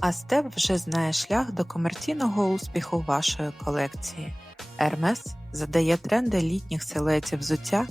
А Степ вже знає шлях до комерційного успіху вашої колекції. Hermes задає тренди літніх силуетів взуття,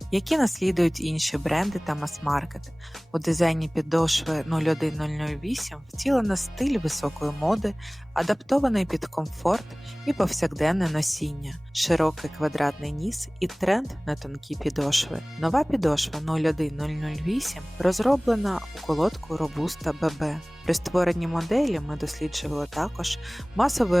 які наслідують інші бренди та мас-маркет. У дизайні підошви 01008 втілено стиль високої моди, адаптований під комфорт і повсякденне носіння, широкий квадратний ніс і тренд на тонкі підошви. Нова підошва 01008 розроблена у колодку Robusta BB. При створенні моделі ми досліджували також масовий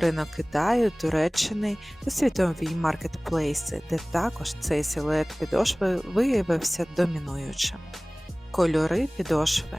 ринок Китаю, Туреччини та світові маркетплейси, де також цей силует підошви виявився домінуючим. Кольори підошви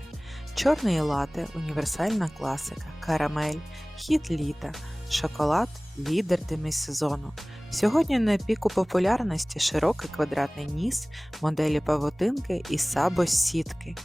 чорний лате, універсальна класика, карамель, хід літа, шоколад, лідер демісезону. Сьогодні на піку популярності широкий квадратний ніс, моделі павутинки і сабо сітки.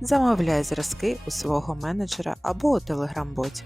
Замовляй зразки у свого менеджера або у телеграм-боті.